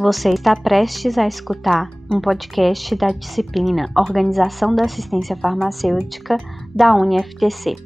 Você está prestes a escutar um podcast da disciplina Organização da Assistência Farmacêutica da UniFTC.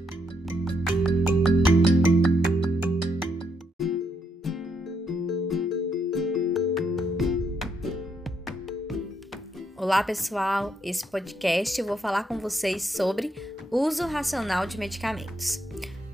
Olá pessoal, esse podcast eu vou falar com vocês sobre uso racional de medicamentos.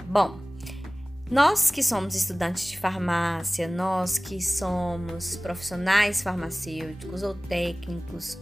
Bom, nós que somos estudantes de farmácia, nós que somos profissionais farmacêuticos ou técnicos,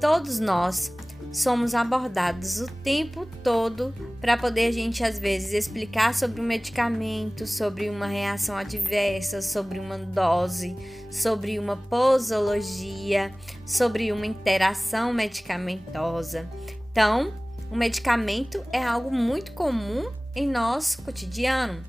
todos nós somos abordados o tempo todo para poder a gente às vezes explicar sobre um medicamento, sobre uma reação adversa, sobre uma dose, sobre uma posologia, sobre uma interação medicamentosa. Então, o medicamento é algo muito comum em nosso cotidiano.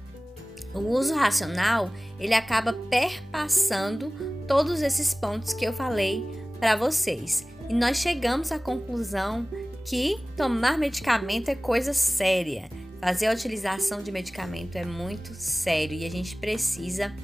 O uso racional, ele acaba perpassando todos esses pontos que eu falei para vocês. E nós chegamos à conclusão que tomar medicamento é coisa séria. Fazer a utilização de medicamento é muito sério e a gente precisa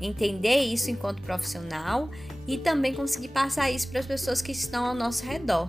entender isso enquanto profissional e também conseguir passar isso para as pessoas que estão ao nosso redor.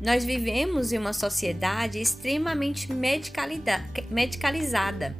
Nós vivemos em uma sociedade extremamente medicalizada,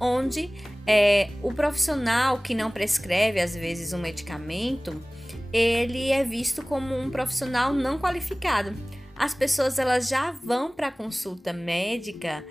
onde é, o profissional que não prescreve, às vezes, um medicamento, ele é visto como um profissional não qualificado. As pessoas elas já vão para a consulta médica,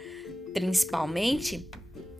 principalmente,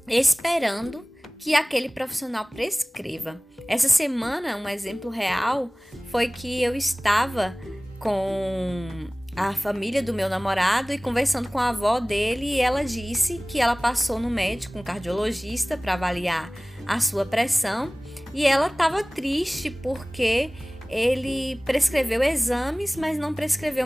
esperando que aquele profissional prescreva. Essa semana, um exemplo real foi que eu estava com a família do meu namorado e conversando com a avó dele, ela disse que ela passou no médico, um cardiologista, para avaliar a sua pressão, e ela estava triste porque ele prescreveu exames, mas não prescreveu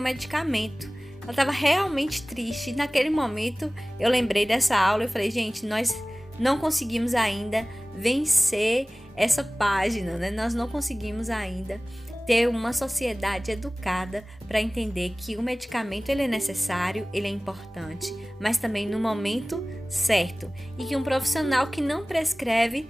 medicamento. Ela estava realmente triste. Naquele momento eu lembrei dessa aula e falei, gente, nós não conseguimos ainda vencer essa página, né? Nós não conseguimos ainda ter uma sociedade educada para entender que o medicamento ele é necessário, ele é importante, mas também no momento certo e que um profissional que não prescreve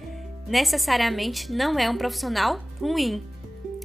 necessariamente não é um profissional ruim.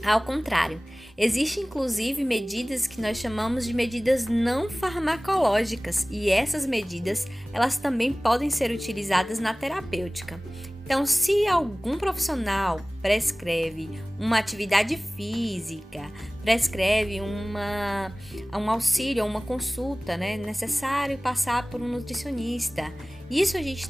Ao contrário, existem inclusive medidas que nós chamamos de medidas não farmacológicas e essas medidas elas também podem ser utilizadas na terapêutica. Então, se algum profissional prescreve uma atividade física, prescreve uma, um auxílio, uma consulta, né, necessário passar por um nutricionista, isso a gente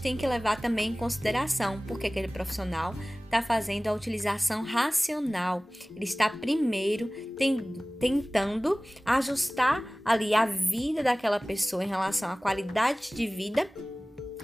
tem que levar também em consideração, porque aquele profissional está fazendo a utilização racional. Ele está primeiro tentando ajustar ali a vida daquela pessoa em relação à qualidade de vida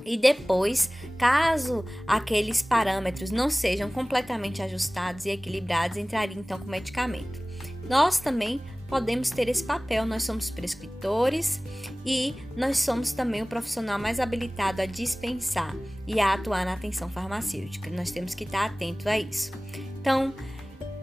e depois, caso aqueles parâmetros não sejam completamente ajustados e equilibrados, entraria então com medicamento. Nós também podemos ter esse papel, nós somos prescritores e nós somos também o profissional mais habilitado a dispensar e a atuar na atenção farmacêutica. Nós temos que estar atento a isso. Então,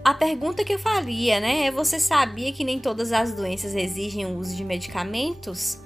a pergunta que eu faria, né, é: você sabia que nem todas as doenças exigem o uso de medicamentos?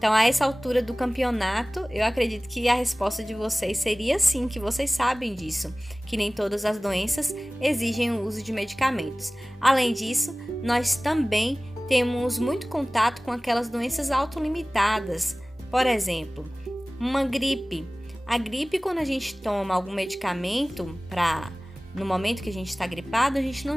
Então, a essa altura do campeonato, eu acredito que a resposta de vocês seria sim, que vocês sabem disso, que nem todas as doenças exigem o uso de medicamentos. Além disso, nós também temos muito contato com aquelas doenças autolimitadas. Por exemplo, uma gripe. A gripe, quando a gente toma algum medicamento para no momento que a gente está gripado, a gente não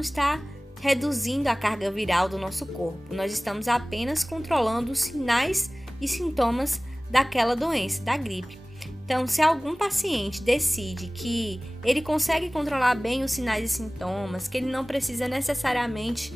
está reduzindo a carga viral do nosso corpo. Nós estamos apenas controlando os sinais e sintomas daquela doença, da gripe. Então, se algum paciente decide que ele consegue controlar bem os sinais e sintomas, que ele não precisa necessariamente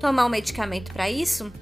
tomar o um medicamento para isso,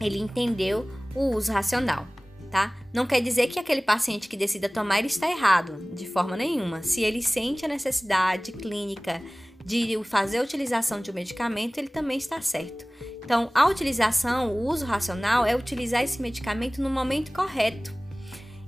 ele entendeu o uso racional, tá? Não quer dizer que aquele paciente que decida tomar ele está errado, de forma nenhuma. Se ele sente a necessidade clínica de fazer a utilização de um medicamento, ele também está certo. Então, a utilização, o uso racional é utilizar esse medicamento no momento correto.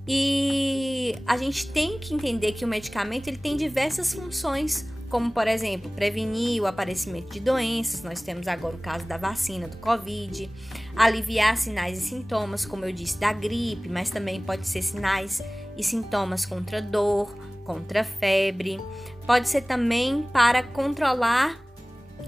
E a gente tem que entender que o medicamento ele tem diversas funções, como por exemplo, prevenir o aparecimento de doenças. Nós temos agora o caso da vacina do COVID, aliviar sinais e sintomas, como eu disse, da gripe, mas também pode ser sinais e sintomas contra dor, contra febre. Pode ser também para controlar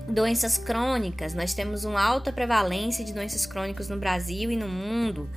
Doenças crônicas, nós temos uma alta prevalência de doenças crônicas no Brasil e no mundo.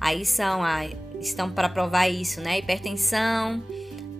Aí são a, estão para provar isso, né? Hipertensão,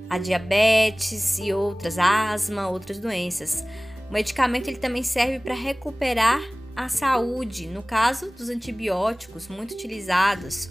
a diabetes e outras, asma, outras doenças. O medicamento ele também serve para recuperar a saúde, no caso dos antibióticos muito utilizados,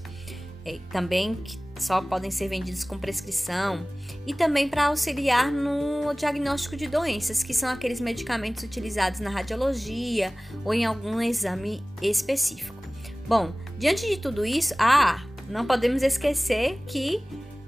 é, também que só podem ser vendidos com prescrição, e também para auxiliar no diagnóstico de doenças, que são aqueles medicamentos utilizados na radiologia ou em algum exame específico. Bom, diante de tudo isso, ah, não podemos esquecer que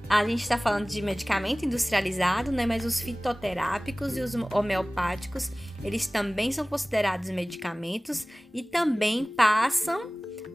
a gente está falando de medicamento industrializado, né? Mas os fitoterápicos e os homeopáticos, eles também são considerados medicamentos e também passam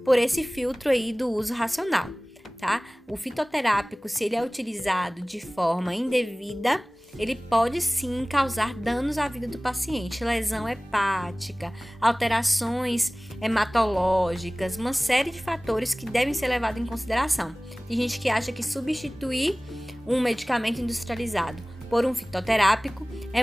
por esse filtro aí do uso racional tá? O fitoterápico, se ele é utilizado de forma indevida, ele pode sim causar danos à vida do paciente, lesão hepática, alterações hematológicas, uma série de fatores que devem ser levados em consideração. Tem gente que acha que substituir um medicamento industrializado por um fitoterápico é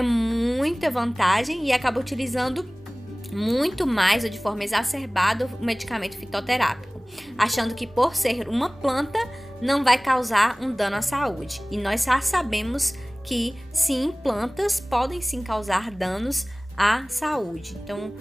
muita vantagem e acaba utilizando muito mais ou de forma exacerbada o medicamento fitoterápico achando que por ser uma planta não vai causar um dano à saúde. E nós já sabemos que sim, plantas podem sim causar danos à saúde. Então,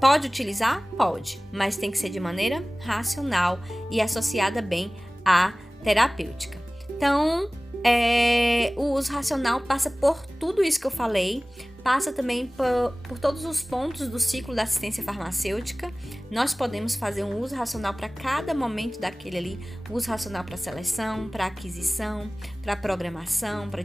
pode utilizar? Pode, mas tem que ser de maneira racional e associada bem à terapêutica. Então, é, o uso racional passa por tudo isso que eu falei, passa também por, por, todos os pontos do ciclo da assistência farmacêutica. Nós podemos fazer um uso racional para cada momento daquele ali, uso racional para seleção, para aquisição, para programação, para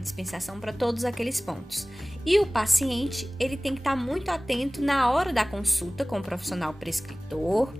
dispensação, para todos aqueles pontos. E o paciente, ele tem que estar tá muito atento na hora da consulta com o profissional prescritor,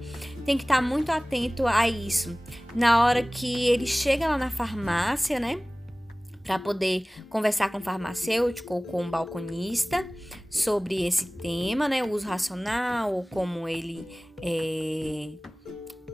tem que estar tá muito atento a isso. Na hora que ele chega lá na farmácia, né? Para poder conversar com o farmacêutico ou com o balconista sobre esse tema, né? O uso racional, ou como ele é,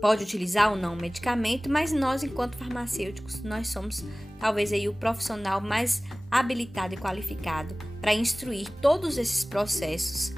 pode utilizar ou não o medicamento, mas nós, enquanto farmacêuticos, nós somos talvez aí o profissional mais habilitado e qualificado para instruir todos esses processos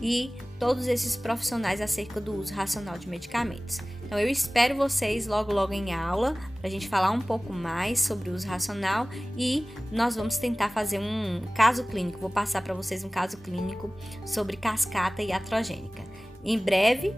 e todos esses profissionais acerca do uso racional de medicamentos. Então eu espero vocês logo logo em aula para a gente falar um pouco mais sobre o uso racional e nós vamos tentar fazer um caso clínico. Vou passar para vocês um caso clínico sobre cascata iatrogênica. Em breve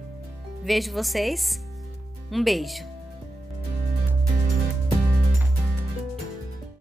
vejo vocês. Um beijo.